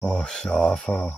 Oh, Sappho.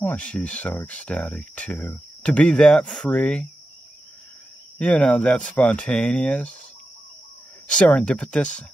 Oh, she's so ecstatic too. To be that free, you know, that spontaneous, serendipitous.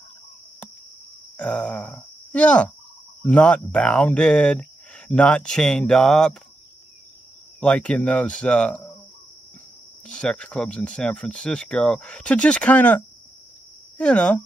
Uh, yeah, not bounded, not chained up, like in those uh, sex clubs in San Francisco, to just kind of, you know,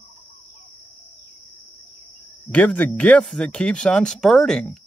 give the gift that keeps on spurting.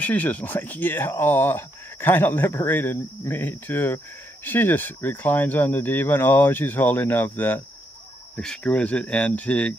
She's just like, yeah, oh, kind of liberated me too. She just reclines on the divan. Oh, she's holding up that exquisite antique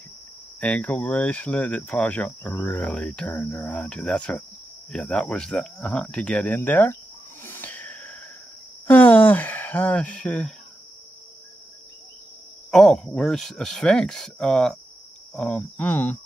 ankle bracelet that Pasha really turned her on to. That's what, yeah, that was the, uh-huh, to get in there. Uh, uh, she, oh, where's a Sphinx? Uh, um, mm,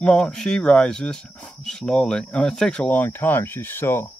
well, she rises slowly. Uh, it takes a long time. She's so.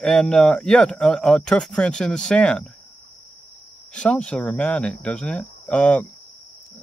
And uh, yet, a, a tuft prints in the sand. Sounds so romantic, doesn't it? Uh,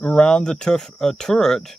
around the tuff, uh, turret.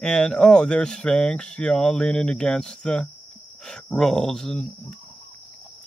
And oh, there's Sphinx, you know, leaning against the rolls. And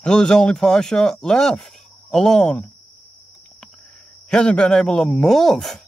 so there's only Pasha left, alone. He hasn't been able to move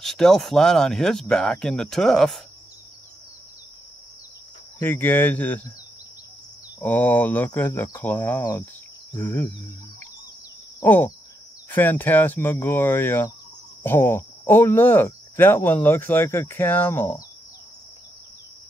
still flat on his back in the tuff. He gazes. Oh, look at the clouds. Oh, phantasmagoria. Oh, oh, look, that one looks like a camel.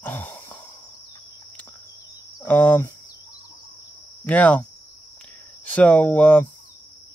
Oh. Um, yeah. So, uh,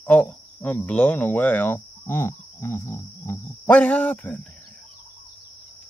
oh, I'm blown away, huh? Mm. Mm-hmm, mm-hmm. What happened?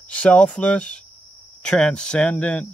Selfless, transcendent,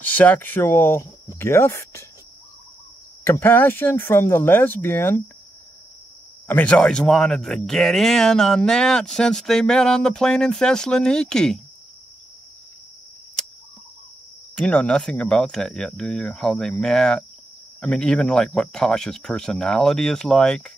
sexual gift, compassion from the lesbian. I mean, he's always wanted to get in on that since they met on the plane in Thessaloniki. You know nothing about that yet, do you? How they met? I mean, even like what Pasha's personality is like.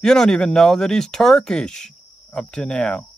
You don't even know that he's Turkish up to now.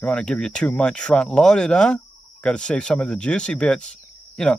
You want to give you too much front loaded, huh? Got to save some of the juicy bits. You know,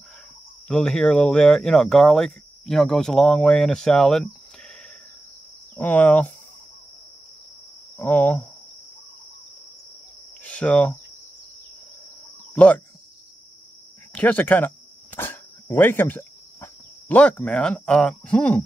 a little here, a little there. You know, garlic, you know, goes a long way in a salad. Well, oh. So, look, here's the kind of wake him. Look, man, uh, hmm.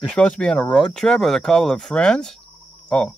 You're supposed to be on a road trip with a couple of friends? Oh,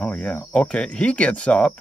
oh yeah. Okay. He gets up,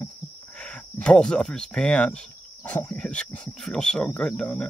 pulls up his pants. Oh, it feels so good down there.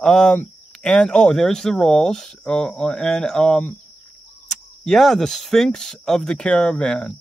Um, and oh, there's the rolls. Oh, and um, yeah, the Sphinx of the caravan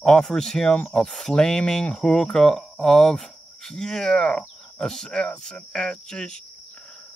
offers him a flaming hookah of yeah, assassin etches.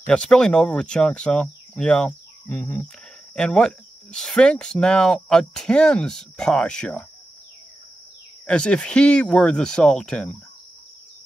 Yeah, spilling over with chunks, huh? Yeah. Mm-hmm. And what Sphinx now attends Pasha as if he were the Sultan,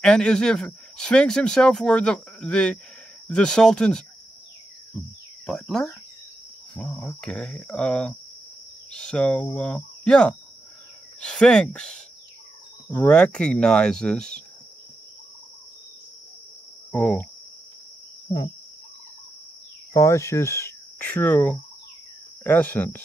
and as if Sphinx himself were the the the Sultan's butler. Well, okay. Uh, so uh, yeah, Sphinx recognizes. Oh. Hmm. Pasha's true essence.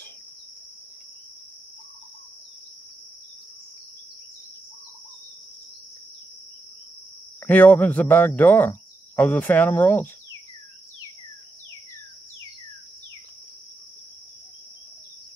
He opens the back door of the Phantom Rolls.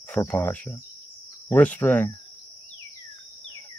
For Pasha, whispering,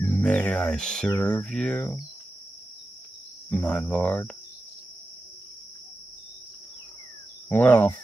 May I serve you, my lord? Well,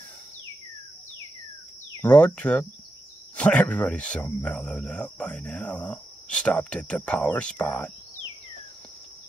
road trip. Everybody's so mellowed up by now, huh? Stopped at the power spot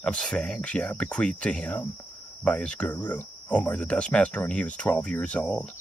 of Sphinx, yeah, bequeathed to him by his guru, Omar the Dustmaster, when he was 12 years old.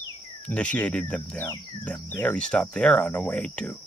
Initiated them, them, them there. He stopped there on the way to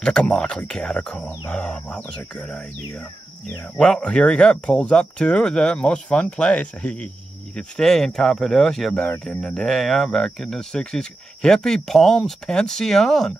the Kaymakli Catacomb. Oh, that was a good idea. Yeah. Well, here he got pulls up to the most fun place. He could stay in Cappadocia back in the day, huh? back in the 60s. Hippie Palms Pension.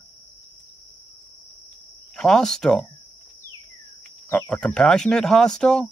Hostel. a, a compassionate hostel.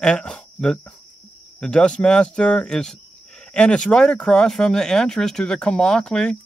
And the the dust master is, and it's right across from the entrance to the Kaymakli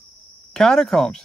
catacombs,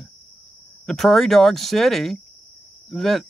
the prairie dog city that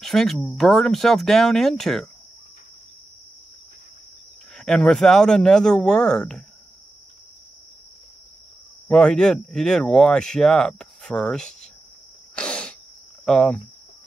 Sphinx burrowed himself down into. And without another word, well, he did. He did wash up first, um,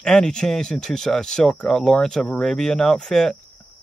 and he changed into a silk uh, Lawrence of Arabian outfit.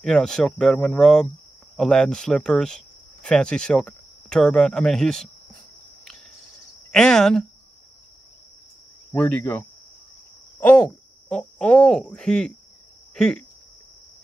You know, silk Bedouin robe, Aladdin slippers, fancy silk turban. I mean, he's and where'd he go? Oh, oh, oh, he, he,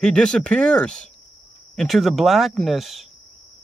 he disappears into the blackness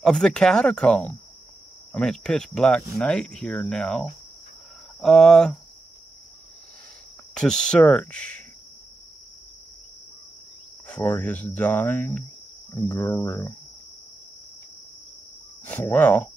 of the catacomb. I mean, it's pitch black night here now. Uh, to search for his dying guru. Well,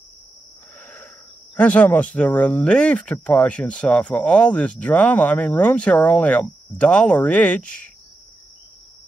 that's almost a relief to Pasha and Sappho. All this drama. I mean, rooms here are only a dollar each.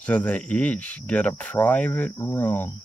So they each get a private room.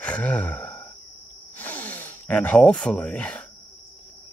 and hopefully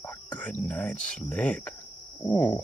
a good night's sleep. Ooh.